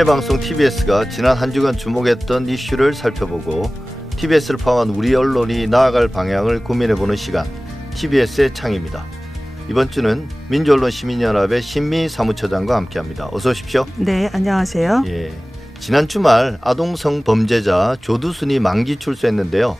국민의 방송 TBS가 지난 한 주간 주목했던 이슈를 살펴보고 TBS를 포함한 우리 언론이 나아갈 방향을 고민해보는 시간 TBS의 창입니다. 이번 주는 민주언론 시민연합의 신미 사무처장과 함께합니다. 어서 오십시오. 네, 안녕하세요. 예, 지난 주말 아동성 범죄자 조두순이 만기 출소했는데요.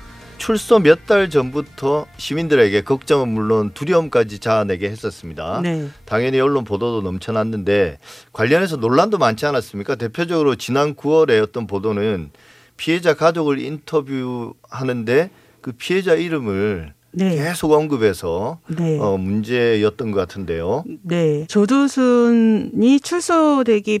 출소 몇 달 전부터 시민들에게 걱정은 물론 두려움까지 자아내게 했었습니다. 네. 당연히 언론 보도도 넘쳐났는데 관련해서 논란도 많지 않았습니까? 대표적으로 지난 9월에 어떤 보도는 피해자 가족을 인터뷰하는데 그 피해자 이름을 네. 계속 언급해서 네. 어, 문제였던 것 같은데요. 네. 조두순이 출소되기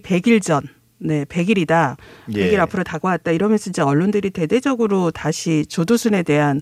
100일 전. 네, 100일이다. 예. 100일 앞으로 다가왔다. 이러면서 이제 언론들이 대대적으로 다시 조두순에 대한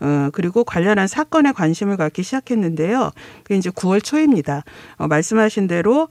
어 그리고 관련한 사건에 관심을 갖기 시작했는데요. 그게 이제 9월 초입니다. 어 말씀하신 대로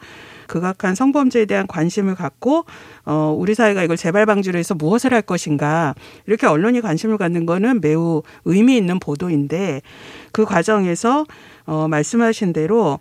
극악한 성범죄에 대한 관심을 갖고 어 우리 사회가 이걸 재발 방지를 해서 무엇을 할 것인가 이렇게 언론이 관심을 갖는 거는 매우 의미 있는 보도인데 그 과정에서 어 말씀하신 대로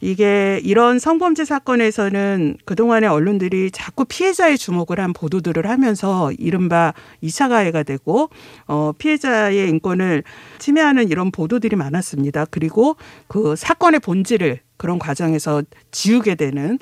이게 이런 성범죄 사건에서는 그동안에 언론들이 자꾸 피해자의 주목을 한 보도들을 하면서 이른바 이차 가해가 되고 어 피해자의 인권을 침해하는 이런 보도들이 많았습니다. 그리고 그 사건의 본질을 그런 과정에서 지우게 되는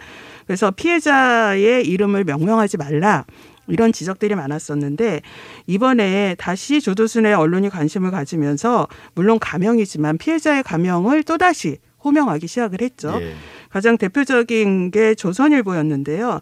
그래서 피해자의 이름을 명명하지 말라. 이런 지적들이 많았었는데 이번에 다시 조두순의 언론이 관심을 가지면서 물론 가명이지만 피해자의 가명을 또다시 호명하기 시작을 했죠. 예. 가장 대표적인 게 조선일보였는데요.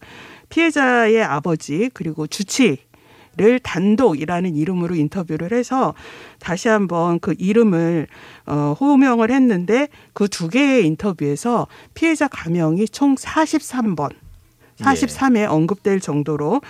피해자의 아버지 그리고 주치 를 단독이라는 이름으로 인터뷰를 해서 다시 한번 그 이름을 어, 호명을 했는데 그 두 개의 인터뷰에서 피해자 가명이 총 43번, 43회 언급될 정도로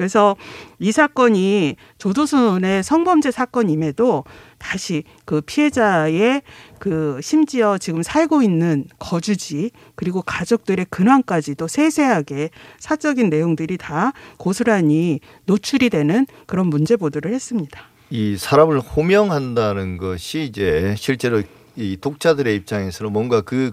그래서 이 사건이 조두순의 성범죄 사건임에도 다시 그 피해자의 그 심지어 지금 살고 있는 거주지 그리고 가족들의 근황까지도 세세하게 사적인 내용들이 다 고스란히 노출이 되는 그런 문제 보도를 했습니다. 이 사람을 호명한다는 것이 이제 실제로 이 독자들의 입장에서는 뭔가 그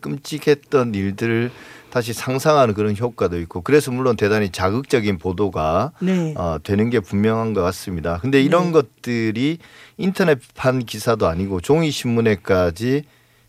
끔찍했던 일들을 다시 상상하는 그런 효과도 있고 그래서 물론 대단히 자극적인 보도가 네. 어, 되는 게 분명한 것 같습니다. 근데 이런 네. 것들이 인터넷판 기사도 아니고 종이 신문에까지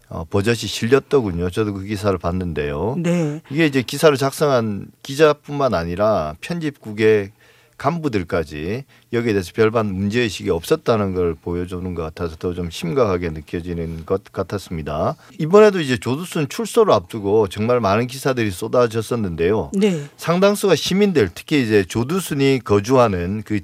어, 버젓이 실렸더군요. 저도 그 기사를 봤는데요. 네. 이게 이제 기사를 작성한 기자뿐만 아니라 편집국의 간부들까지 여기에 대해서 별반 문제의식이 없었다는 걸 보여주는 것 같아서 더 좀 심각하게 느껴지는 것 같았습니다. 이번에도 이제 조두순 출소를 앞두고 정말 많은 기사들이 쏟아졌었는데요. 네. 상당수가 시민들 특히 이제 조두순이 거주하는 그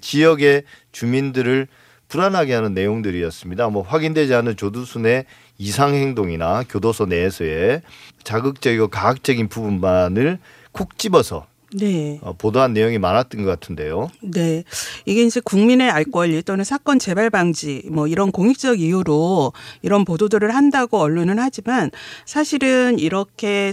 지역의 주민들을 불안하게 하는 내용들이었습니다. 뭐 확인되지 않은 조두순의 이상 행동이나 교도소 내에서의 자극적이고 가학적인 부분만을 콕 집어서 네. 어, 보도한 내용이 많았던 것 같은데요. 네. 이게 이제 국민의 알 권리 또는 사건 재발 방지 뭐 이런 공익적 이유로 이런 보도들을 한다고 언론은 하지만 사실은 이렇게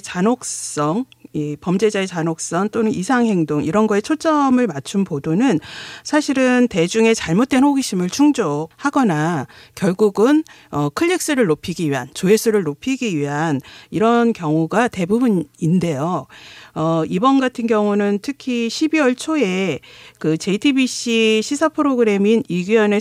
잔혹성 이 범죄자의 잔혹성 또는 이상 행동 이런 거에 초점을 맞춘 보도는 사실은 대중의 잘못된 호기심을 충족하거나 결국은 어 클릭수를 높이기 위한 조회수를 높이기 위한 이런 경우가 대부분인데요. 어 이번 같은 경우는 특히 12월 초에 그 JTBC 시사 프로그램인 이규현의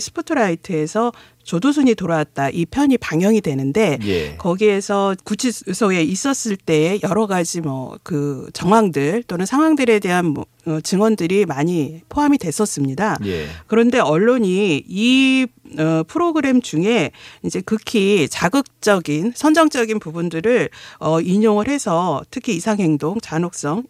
스포트라이트에서 조두순이 돌아왔다 이 편이 방영이 되는데 예. 거기에서 구치소에 있었을 때 여러 가지 뭐 그 정황들 또는 상황들에 대한 뭐 어, 증언들이 많이 포함이 됐었습니다. 예. 그런데 언론이 이 어, 프로그램 중에 이제 극히 자극적인 선정적인 부분들을 어, 인용을 해서 특히 이상행동, 잔혹성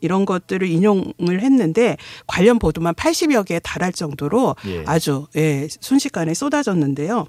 이런 것들을 인용을 했는데 관련 보도만 80여 개에 달할 정도로 예. 아주 예, 순식간에 쏟아졌는데요.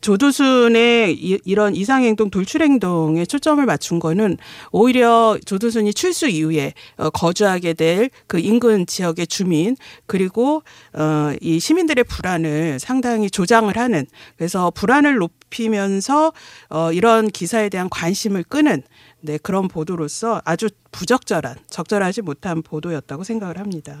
조두순의 이, 이런 이상행동, 돌출행동에 초점을 맞춘 거는 오히려 조두순이 출소 이후에 어, 거주하게 될 그 인근 지역의 주민 그리고 어, 이 시민들의 불안을 상당히 조장을 하는 그래서 불안을 높이면서 어, 이런 기사에 대한 관심을 끄는 네, 그런 보도로서 아주 부적절한 적절하지 못한 보도였다고 생각을 합니다.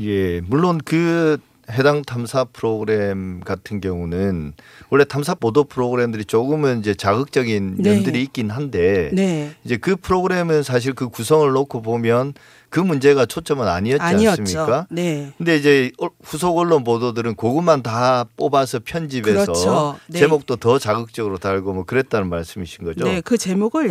예, 물론 그 해당 탐사 프로그램 같은 경우는 원래 탐사 보도 프로그램들이 조금은 이제 자극적인 네. 면들이 있긴 한데 네. 이제 그 프로그램은 사실 그 구성을 놓고 보면 그 문제가 초점은 아니었지 아니었죠. 않습니까? 네. 근데 이제 어- 후속 언론 보도들은 그것만 다 뽑아서 편집해서 그렇죠. 네. 제목도 더 자극적으로 달고 뭐 그랬다는 말씀이신 거죠? 네, 그 제목을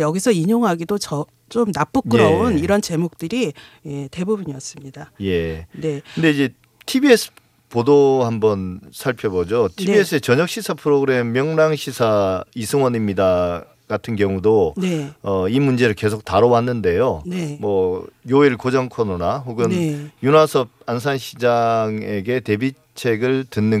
여기서 인용하기도 저, 좀 나쁘끄러운 예. 이런 제목들이 예, 대부분이었습니다. 예. 네. 근데 이제 TBS 보도 한번 살펴보죠. 네. TBS의 저녁 시사 프로그램 명랑 시사 이승원입니다 같은 경우도 네. 어, 이 문제를 계속 다뤄왔는데요. 네. 뭐 요일 고정 코너나 혹은 네. 윤화섭 안산시장에게 대비책을 듣는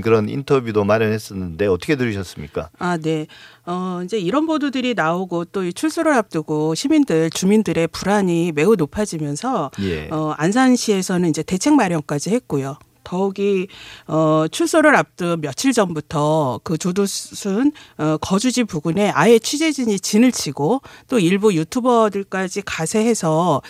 그런 인터뷰도 마련했었는데 어떻게 들으셨습니까? 아, 네. 어, 이제 이런 보도들이 나오고 또 이 출소를 앞두고 시민들, 주민들의 불안이 매우 높아지면서 예. 어, 안산시에서는 이제 대책 마련까지 했고요. 더욱이 어, 출소를 앞둔 며칠 전부터 그 조두순 어, 거주지 부근에 아예 취재진이 진을 치고 또 일부 유튜버들까지 가세해서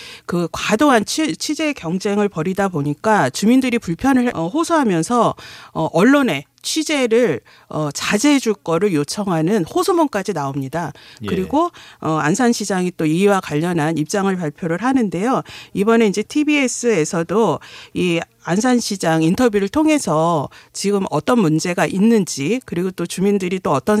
그 과도한 취, 취재 경쟁을 벌이다 보니까 주민들이 불편을 어, 호소하면서 어, 언론에 취재를 어, 자제해 줄 거를 요청하는 호소문까지 나옵니다. 예. 그리고 어, 안산시장이 또 이와 관련한 입장을 발표를 하는데요. 이번에 이제 TBS에서도 이 안산시장 인터뷰를 통해서 지금 어떤 문제가 있는지 그리고 또 주민들이 또 어떤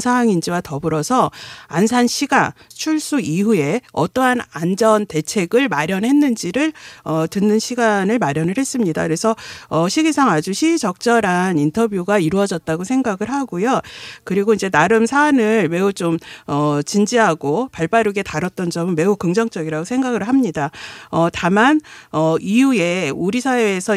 상황인지와 더불어서 안산시가 출소 이후에 어떠한 안전 대책을 마련했는지를 어, 듣는 시간을 마련을 했습니다. 그래서 어, 시기상 아주 시적절한 인터뷰가 이루어졌다고 생각을 하고요. 그리고 이제 나름 사안을 매우 좀 어, 진지하고 발빠르게 다뤘던 점은 매우 긍정적이라고 생각을 합니다. 어, 다만 어, 이후에 우리 사회에서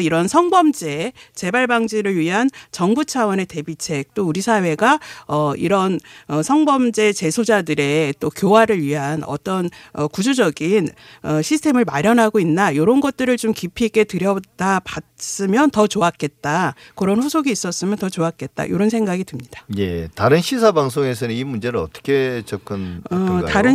이런 성범죄 재발 방지를 위한 정부 차원의 대비책 또 우리 사회가 어, 이런 어, 성범죄 재소자들의 또 교화를 위한 어떤 어, 구조적인 어, 시스템을 마련하고 있나 이런 것들을 좀 깊이 있게 들여다 봤으면 더 좋았겠다 그런 후속이 있었으면 더 좋았겠다 이런 생각이 듭니다. 예. 다른 시사 방송에서는 이 문제를 어떻게 접근했던가요? 어, 다른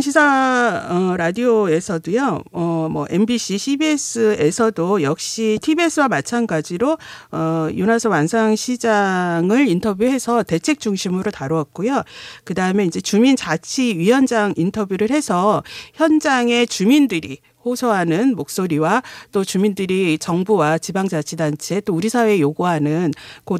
시사 어, 라디오에서도요, 어, 뭐 MBC, CBS에서도 역시 TBS와 마찬가지 로 어, 윤하섭 완상 시장을 인터뷰해서 대책 중심으로 다루었고요. 그 다음에 이제 주민 자치 위원장 인터뷰를 해서 현장의 주민들이 호소하는 목소리와 또 주민들이 정부와 지방자치단체 또 우리 사회에 요구하는 그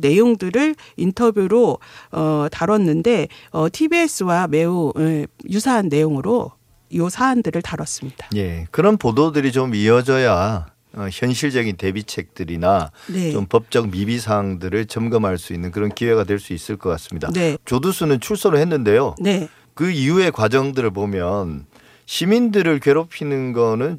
내용들을 인터뷰로 어, 다뤘는데 어, TBS와 매우 예, 유사한 내용으로 이 사안들을 다뤘습니다. 예. 그런 보도들이 좀 이어져야 어, 현실적인 대비책들이나 네. 좀 법적 미비 사항들을 점검할 수 있는 그런 기회가 될 수 있을 것 같습니다. 네. 조두수는 출소를 했는데요. 네. 그 이후의 과정들을 보면 시민들을 괴롭히는 거는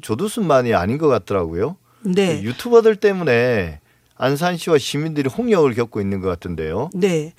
조두순만이 아닌 것 같더라고요. 네. 유튜버들 때문에 안산시와 시민들이 홍역을 겪고 있는 것 같은데요. 네.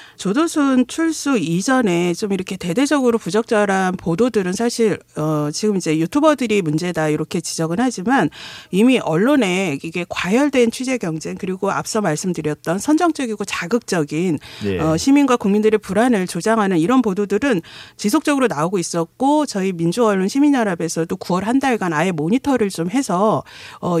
조도순 출소 이전에 좀 이렇게 대대적으로 부적절한 보도들은 사실 어 지금 이제 유튜버들이 문제다 이렇게 지적은 하지만 이미 언론에 이게 과열된 취재 경쟁 그리고 앞서 말씀드렸던 선정적이고 자극적인 예. 어 시민과 국민들의 불안을 조장하는 이런 보도들은 지속적으로 나오고 있었고 저희 민주언론 시민연합에서도 9월 한 달간 아예 모니터를 좀 해서 어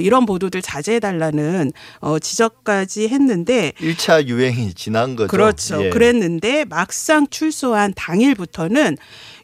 이런 보도들 자제해 달라는 어 지적까지 했는데 1차 유행이 지난 거죠. 그렇죠. 예. 그랬는데 막상 출소한 당일부터는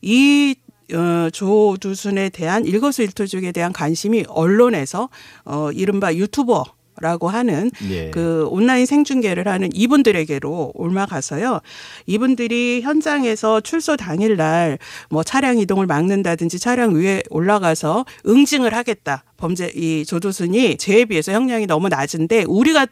이 어, 조두순에 대한 일거수일투족에 대한 관심이 언론에서 어, 이른바 유튜버 라고 하는 예. 그 온라인 생중계를 하는 이분들에게로 옮아가서요. 이분들이 현장에서 출소 당일 날 뭐 차량 이동을 막는다든지 차량 위에 올라가서 응징을 하겠다. 범죄 이 조두순이 죄에 비해서 형량이 너무 낮은데 우리가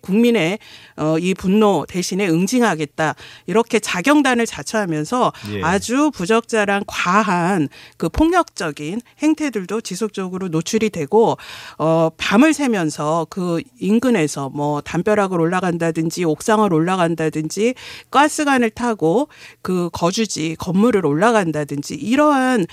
국민의 어, 이 분노 대신에 응징하겠다 이렇게 자경단을 자처하면서 예. 아주 부적절한 과한 그 폭력적인 행태들도 지속적으로 노출이 되고 어, 밤을 새면서 그 인근에서 뭐 담벼락을 올라간다든지 옥상을 올라간다든지 가스관을 타고 그 거주지 건물을 올라간다든지 이러한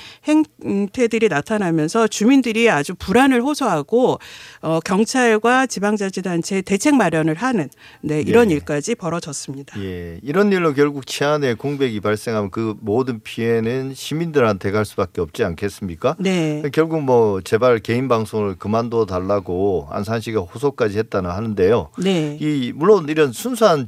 행태들이 나타나면서 주민들이 아주 불안을 호소하고 어, 경찰과 지방자치단체 대책 마련 을 하는 네, 이런 예. 일까지 벌어졌습니다. 예, 이런 일로 결국 치안에 공백이 발생하면 그 모든 피해는 시민들한테 갈 수밖에 없지 않겠습니까? 네. 결국 뭐 제발 개인 방송을 그만둬 달라고 안산시가 호소까지 했다는 하는데요. 네. 이 물론 이런 순수한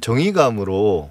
정의감으로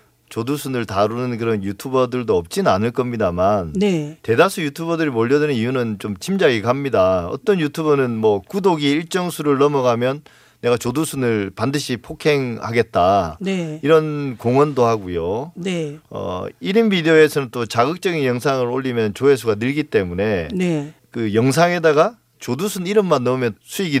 조두순을 다루는 그런 유튜버들도 없진 않을 겁니다만 네. 대다수 유튜버들이 몰려드는 이유는 좀 짐작이 갑니다. 어떤 유튜버는 뭐 구독이 일정 수를 넘어가면 내가 조두순을 반드시 폭행하겠다. 네. 이런 공언도 하고요. 네. 어, 1인 비디오에서는 또 자극적인 영상을 올리면 조회수가 늘기 때문에 네. 그 영상에다가 조두순 이름만 넣으면 수익이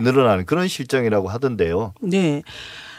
늘어나는 그런 실정이라고 하던데요. 네.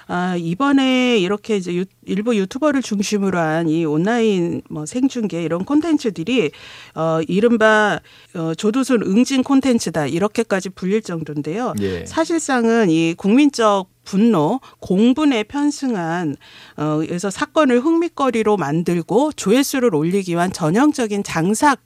아, 이번에 이렇게 이제 유, 일부 유튜버를 중심으로 한 이 온라인 뭐 생중계 이런 콘텐츠들이 어 이른바 어 조두순 응징 콘텐츠다 이렇게까지 불릴 정도인데요. 예. 사실상은 이 국민적 분노, 공분에 편승한 어 그래서 사건을 흥미거리로 만들고 조회수를 올리기 위한 전형적인 장삭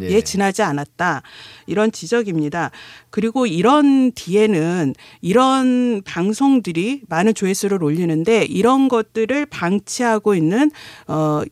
예. 예, 지나지 않았다. 이런 지적입니다. 그리고 이런 뒤에는 이런 방송들이 많은 조회수를 올리는데 이런 것들을 방치하고 있는 어,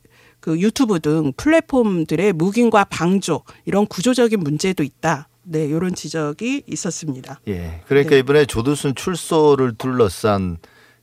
그 유튜브 등 플랫폼들의 묵인과 방조 이런 구조적인 문제도 있다. 네, 이런 지적이 있었습니다. 예. 그러니까 네. 이번에 조두순 출소를 둘러싼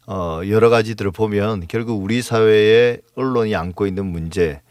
어 여러 가지들을 보면 결국 우리 사회의 언론이 안고 있는 문제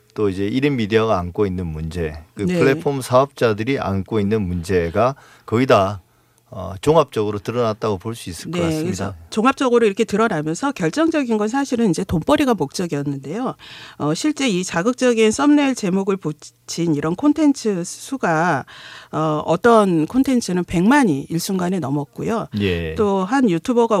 또 이제 1인 미디어가 안고 있는 문제 그 네. 플랫폼 사업자들이 안고 있는 문제가 거의 다 어, 종합적으로 드러났다고 볼 수 있을 것 네, 같습니다. 그래서 종합적으로 이렇게 드러나면서 결정적인 건 사실은 이제 돈벌이가 목적이었는데요. 어, 실제 이 자극적인 썸네일 제목을 붙인 이런 콘텐츠 수가 어, 어떤 콘텐츠는 100만이 일순간에 넘었고요. 예. 또한 유튜버가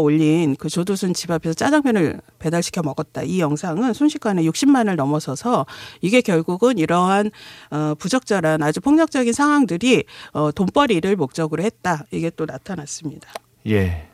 올린 그 조두순 집 앞에서 짜장면을 배달시켜 먹었다. 이 영상은 순식간에 60만을 넘어서서 이게 결국은 이러한 어, 부적절한 아주 폭력적인 상황들이 어, 돈벌이를 목적으로 했다. 이게 또 나타났습니다. 예.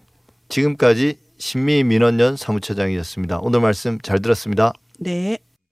지금까지 신미 민원연 사무처장이었습니다. 오늘 말씀 잘 들었습니다. 네.